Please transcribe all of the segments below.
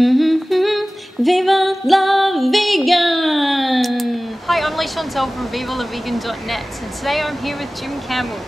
Viva la vegan! Hi, I'm Leigh-Chantelle from VivaLaVegan.net and today I'm here with Jim Campbell.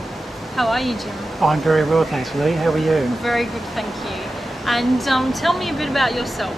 How are you, Jim? I'm very well, thanks, Lee. How are you? Very good, thank you. And um, tell me a bit about yourself.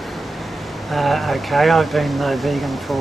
Uh, okay, I've been uh, vegan for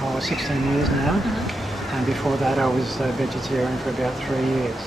oh, 16 years now, Mm-hmm. and before that I was uh, vegetarian for about three years.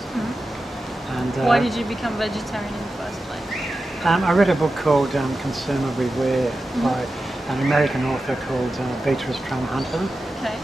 And uh, Mm-hmm. Why did you become vegetarian in the first place? Um, I read a book called um, Consumer Beware Mm-hmm. by an American author called uh, Beatrice Trum Hunter. Okay.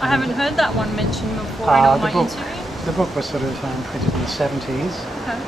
I haven't heard that one mentioned before in Uh, all the my book- interviews. The book was sort of um, printed in the 70s, Okay.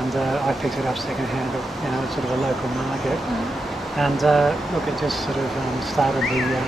and uh, I picked it up secondhand at you know, sort of a local market. Mm-hmm. And uh, look, it just sort of um, started the, uh,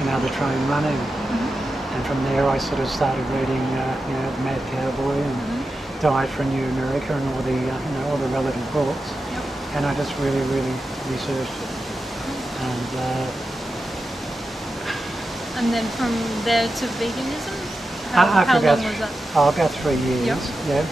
you know, the train running. Mm-hmm. And from there I sort of started reading, uh, you know, The Mad Cowboy and Mm-hmm. Diet for a New America and all the, uh, you know, all the relevant books. And I just really, really researched it. And uh, And then from there to veganism? How, how long was that? Oh, about three years, Yep. yeah.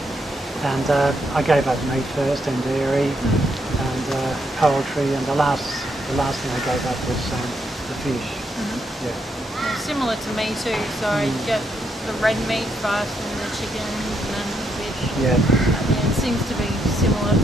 And uh, I gave up meat first and dairy Mm-hmm. and uh, poultry and the last, the last thing I gave up was um, the fish. Mm-hmm. Yeah. Yeah, similar to me too. So I Mm. get the red meat first and the chickens and then the fish. Yeah. I mean, it seems to be similar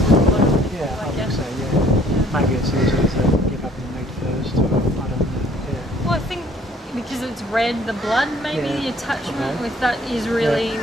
Yeah, I I guess. so, yeah. Maybe it's easier to give up the meat first or I don't know. Yeah. Well, I think because it's red, the blood, maybe Yeah, the attachment okay. with that is really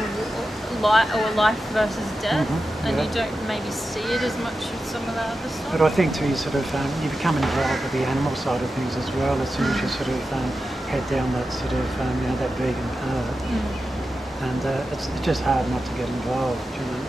light or life versus death, Mhm, and yeah. you don't maybe see it as much with some of the other stuff. But I think too, you sort of um, you become involved with the animal side of things as well as soon as you sort of um, head down that sort of um, you know that vegan path, Mm. and uh, it's, it's just hard not to get involved. You know,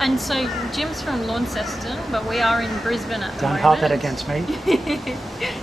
And so Jim's from Launceston, but we are in Brisbane at the don't moment. hold that against me.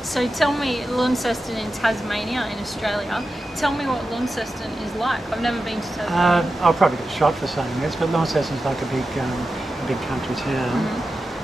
So tell me, Launceston in Tasmania, in Australia. Tell me what Launceston is like. I've never been to Tasmania. Uh, I'll probably get shot for saying this, but Launceston's like a big um, a big country town,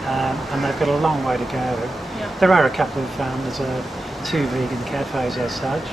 um, and they've got a long way to go. yeah. There are a couple of um, there's a, two vegan cafes as such,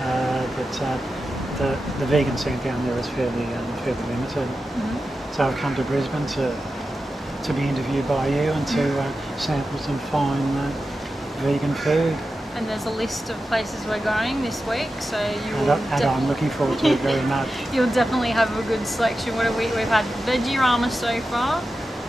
uh, but uh, the the vegan scene down there is fairly um, fairly limited. Mm-hmm. So I've come to Brisbane to to be interviewed by you and to uh, sample some fine uh, vegan food, And there's a list of places we're going this week, so you and, will and I'm looking forward to it very much. you'll definitely have a good selection. What have we? We've had Veggie Rama so far.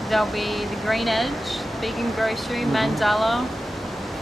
There'll be the Green Edge, Vegan Grocery, Mm-hmm. Mandala,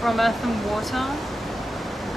From Earth and Water,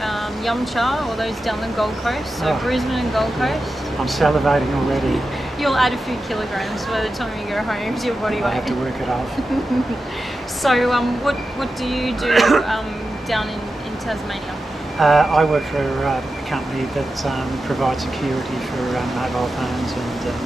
um, Yum Cha, all those down the Gold Coast. So Oh. Brisbane and Gold Coast. I'm salivating already. You'll add a few kilograms by the time you go home to your body weight. I have to work it off. So, um, what what do you do um, down in, in Tasmania? Uh, I work for uh, a company that um, provides security for um, mobile phones and um,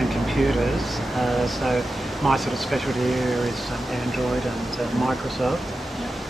and computers. Uh, so my sort of specialty area is um, Android and uh, Microsoft.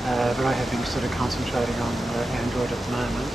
Uh, but I have been sort of concentrating on uh, Android at the moment.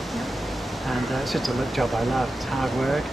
And uh, it's just a job I love. It's hard work.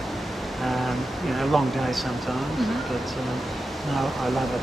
Um, you know, a long day sometimes, but um, no, I love it.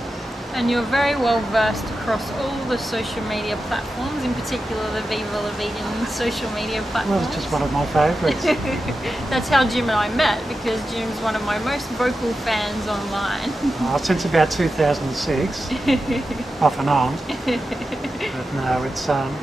And you're very well versed across all the social media platforms, in particular the Viva La Vegan social media Well, platforms. it's just one of my favourites. That's how Jim and I met because Jim's one of my most vocal fans online. Uh, since about 2006, off and on. But no, it's um,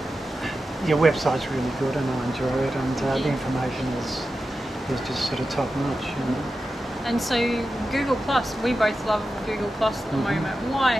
your website's really good, and I enjoy it, and uh, the information is is just sort of top notch. You know? And so Google Plus, we both love Google Plus at the Mm-hmm. moment. Why?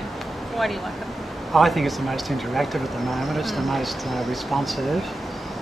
Why do you like it? I think it's the most interactive at the moment. It's the most uh, responsive,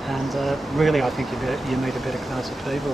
and uh, really, I think you bet you meet a better class of people.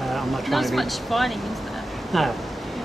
Uh, I'm not trying Not as to be. much fighting, is there? No,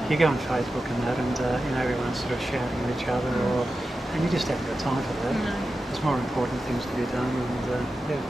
you go on Facebook and that, and uh, you know everyone's sort of shouting at each other, or and you just haven't got time for that. No. There's more important things to be done, and uh, yeah.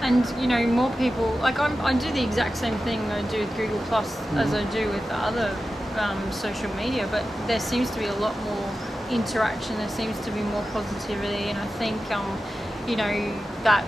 And you know, more people like I'm, I do the exact same thing I do with Google Plus as I do with the other um, social media, but there seems to be a lot more interaction. There seems to be more positivity, and I think um, you know that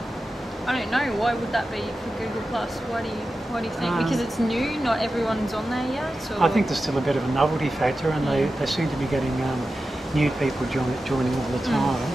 I don't know why would that be for Google Plus. Why do you why do you think? Um, because it's new, not everyone's on there yet. Or? I think there's still a bit of a novelty factor, and they, they seem to be getting um, new people join, joining all the time.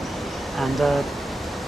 And uh,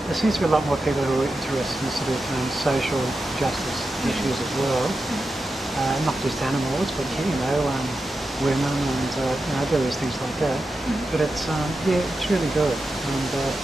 there seems to be a lot more people who are interested in sort of um, social justice issues as well. Uh, not just animals, but you know, um, women and uh, you know various things like that. But it's um, yeah, it's really good. And uh,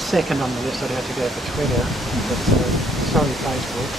second on the list, I'd have to go for Twitter, but uh, sorry, Facebook.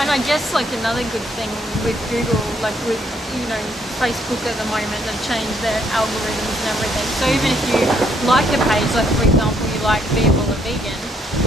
And I guess like another good thing with Google, like with you know Facebook at the moment, they've changed their algorithms and everything. So even if you like a page, like for example, you like Viva la Vegan,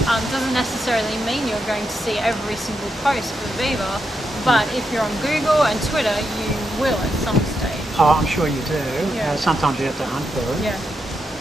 um, doesn't necessarily mean you're going to see every single post for Viva. But if you're on Google and Twitter, you will at some stage. Oh, I'm sure you do. Yeah. Uh, sometimes you have to hunt for it. Yeah.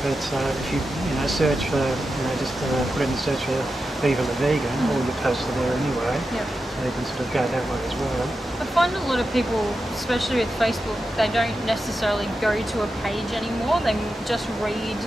But uh, if you you know search for you know just uh, put in the search for Viva la Vegan, all your posts are there anyway. Yeah. So you can sort of go that way as well. I find a lot of people, especially with Facebook, they don't necessarily go to a page anymore. They just read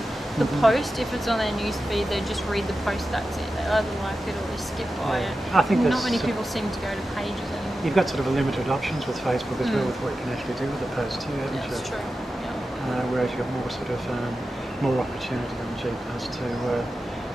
the Mm-hmm. post. If it's on their news feed, they just read the post. That's it. They either like it or they skip by Yeah. it. I think not many people seem to go to pages anymore. You've got sort of a limited options with Facebook as well Mm. with what you can actually do with the post too, haven't Yeah, you? that's true. Yeah. Uh, whereas you've got more sort of um, more opportunity on G Plus to uh,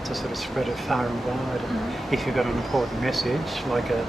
to sort of spread it far and wide. And Mm-hmm. If you've got an important message like a,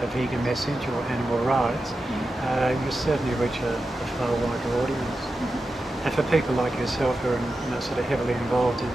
a vegan message or animal rights, Mm-hmm. uh, you'll certainly reach a, a far wider audience. Mm-hmm. And for people like yourself who are you know, sort of heavily involved in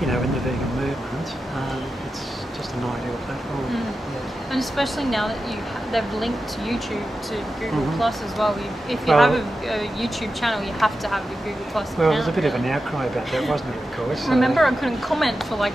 you know in the vegan movement, um, it's just an ideal platform. Mm. Yeah. And especially now that you ha- they've linked YouTube to Google Mhm. Plus as well. You, if you Well- have a, a YouTube channel, you have to have a Google Plus Well, account. was a bit of an outcry about that, wasn't it? Of course. Uh, Remember, I couldn't comment for like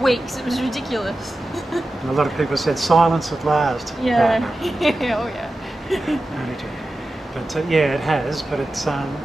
weeks. It was ridiculous. and a lot of people said silence at last. Yeah. No. oh yeah. But uh, yeah, it has. But it's um,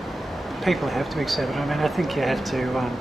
people have to accept it. I mean, I think you have to. Um,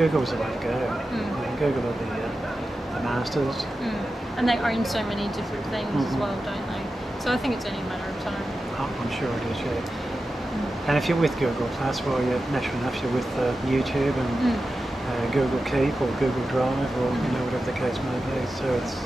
Google's the way to go. Mm. Google are the, uh, the masters. Mm. And they own so many different things as Mhm. well, don't they? So I think it's only a matter of time. I'm I'm sure it is. Yeah. And if you're with Google Plus, well, you're natural enough. You're with uh, YouTube and Mm. uh, Google Keep or Google Drive or you know whatever the case may be. So it's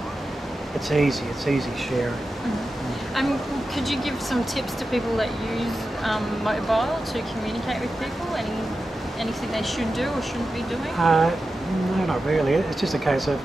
it's easy. It's easy sharing. Um, could you give some tips to people that use um, mobile to communicate with people? Any anything they should do or shouldn't be doing? Uh, no, not really. It's just a case of,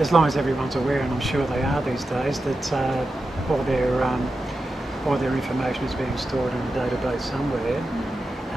as long as everyone's aware, and I'm sure they are these days, that uh, all their um, all their information is being stored in a database somewhere.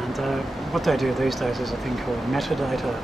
And uh, what they do these days is a thing called metadata,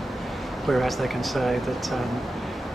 whereas they can say that um,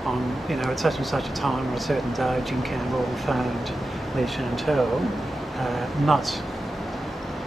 on you know at such and such a time or a certain day, Jim Campbell phoned Leigh-Chantelle, uh, not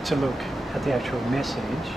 to look at the actual message,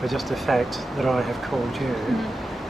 but just the fact that I have called you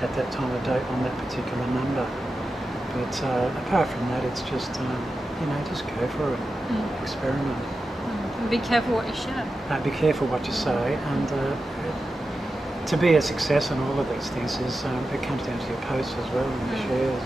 at that time of date on that particular number. But uh, apart from that, it's just um, you know just go for it, Mm. experiment. And Be careful what you share. Uh, be careful what you say, and uh, to be a success in all of these things is um, it comes down to your posts as well and your Mm. shares.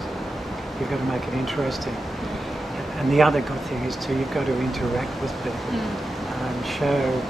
You've got to make it interesting. And the other good thing is too, you've got to interact with people. Mm. Um, show,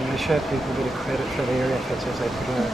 you know, show people a bit of credit for their efforts as they put a,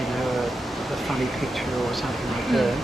you know, a, a funny picture or something like Mm. that.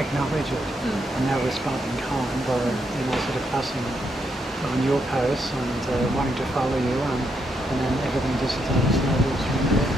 Acknowledge it, Mm. and they'll respond in kind by, you know, sort of fussing on your posts and uh, wanting to follow you, and, and then everything just uh, snowballs from there.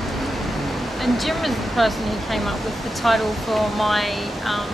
And Jim was the person who came up with the title for my um,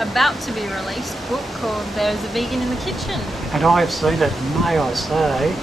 about to be released book called There's a Vegan in the Kitchen. And I have seen it, may I say,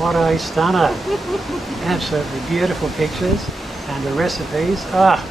what a stunner! Absolutely beautiful pictures, and the recipes. Ah,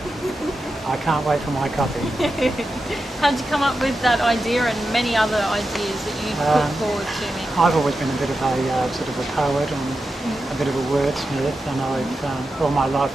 I can't wait for my copy. How'd you come up with that idea and many other ideas that you put Um, forward to me? I've always been a bit of a uh, sort of a poet and a bit of a wordsmith, and I've um, all my life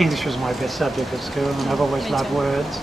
English was my best subject at school, and I've always Me loved too. words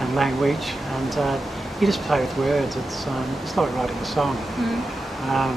and language, and uh, you just play with words. It's um, it's like writing a song. Um,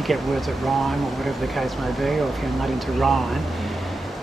you get words that rhyme, or whatever the case may be, or if you're not into rhyme,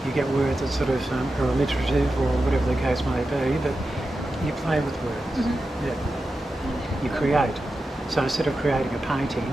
you get words that sort of um, are alliterative, or whatever the case may be. But you play with words. Yeah. You create. So instead of creating a painting,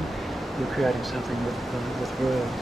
you're creating something with uh, with words.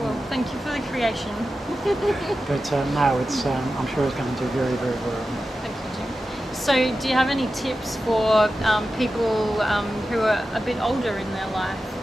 Well, thank you for the creation. But um, no, it's um, I'm sure it's going to do very very well. Thank you, Jim. So, do you have any tips for um, people um, who are a bit older in their life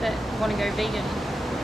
that want to go vegan?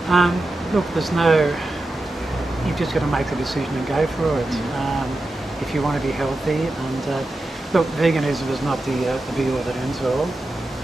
Um, look, there's no. You've just got to make the decision and go for it. Um, if you want to be healthy, and uh, look, veganism is not the uh, the be all that ends all.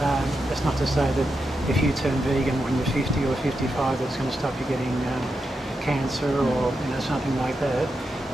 Um, that's not to say that if you turn vegan when you're 50 or 55, that's going to stop you getting um, cancer or you know something like that.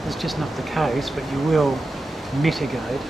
It's just not the case. But you will mitigate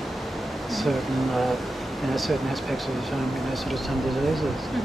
certain, uh, you know, certain aspects of um, you know, sort of some diseases. And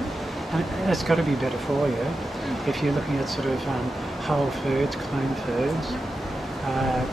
it's got to be better for you if you're looking at sort of um, whole foods, clean foods. Uh,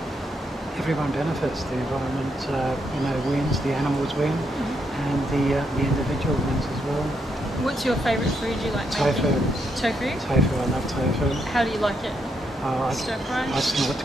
everyone benefits. The environment, uh, you know, wins. The animals win, and the uh, the individual wins as well. What's your favourite food you like Tofu, making? Tofu. tofu. I love tofu. How do you like it? Oh, I, Stir fry? I snort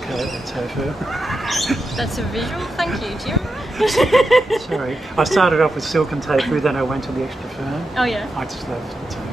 tofu. That's a visual. Thank you, Jim. Sorry, I started off with silken tofu, then I went to the extra firm. Oh yeah. I just love tofu.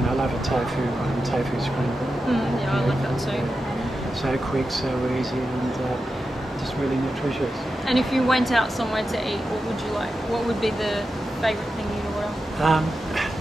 And I love a tofu um, tofu scramble. Mm, yeah, I like that too. So quick, so easy, and uh, just really nutritious. And if you went out somewhere to eat, what would you like? What would be the favourite thing you'd order? Um,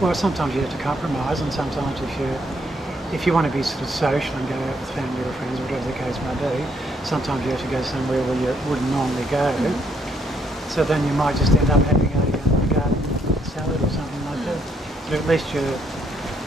well, sometimes you have to compromise, and sometimes if you if you want to be sort of social and go out with family or friends, whatever the case may be, sometimes you have to go somewhere where you wouldn't normally go. So then you might just end up having a, a garden salad or something like that. But at least you're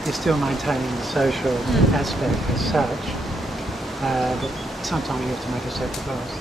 you're still maintaining the social aspect as such. Uh, but sometimes you have to make a sacrifice.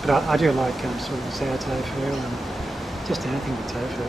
But I, I do like um, sort of sour tofu and just anything with tofu.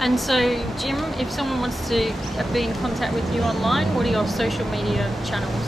And so, Jim, if someone wants to be in contact with you online, what are your social media channels?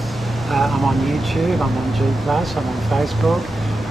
Uh, I'm on YouTube, I'm on G+, I'm on Facebook,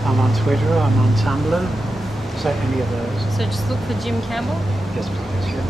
I'm on Twitter, I'm on Tumblr. So any of those. So just look for Jim Campbell. Yes, please. Yeah.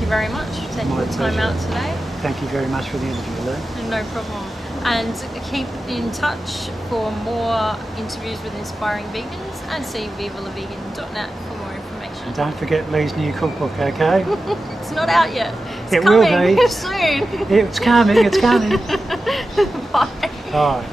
Thank you very much for taking My the time pleasure. out today. Thank you very much for the interview, Lou. And no problem. And keep in touch for more interviews with inspiring vegans and see vivalavegan.net for more information. And don't forget Leigh's new cookbook, okay? It's not out yet. It's It will be. soon. it's coming, it's coming. Bye. Bye.